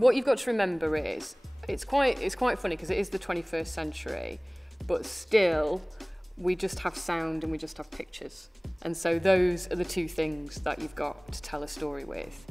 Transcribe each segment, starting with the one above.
What you've got to remember is it's quite it's quite funny because it is the 21st century, but still we just have sound and we just have pictures. And so those are the two things that you've got to tell a story with.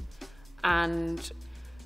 And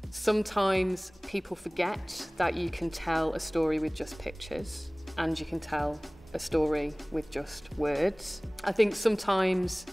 sometimes people forget that you can tell a story with just pictures and you can tell a story with just words. I think sometimes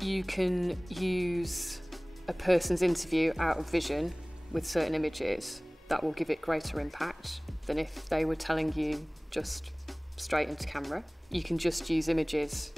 you can use a person's interview out of vision with certain images that will give it greater impact than if they were telling you just straight into camera. You can just use images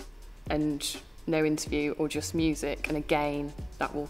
and no interview or just music and again that will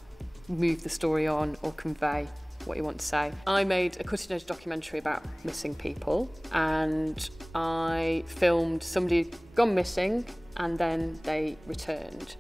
move the story on or convey what you want to say. I made a cutting edge documentary about missing people and I filmed somebody gone missing and then they returned.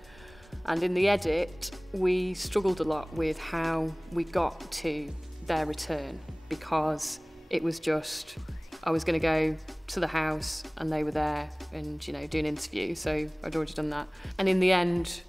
And in the edit, we struggled a lot with how we got to their return because it was just I was going to go to the house and they were there and you know do an interview so I'd already done that. And in the end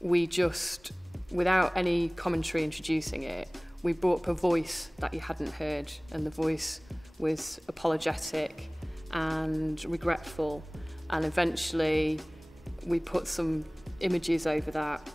we just without any commentary introducing it we brought up a voice that you hadn't heard. And the voice was apologetic and regretful. And eventually we put some images over that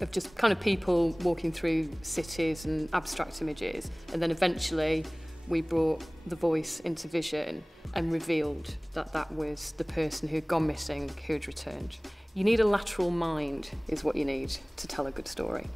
of just kind of people walking through cities and abstract images and then eventually we brought the voice into vision and revealed that that was the person who'd gone missing who had returned. You need a lateral mind is what you need to tell a good story.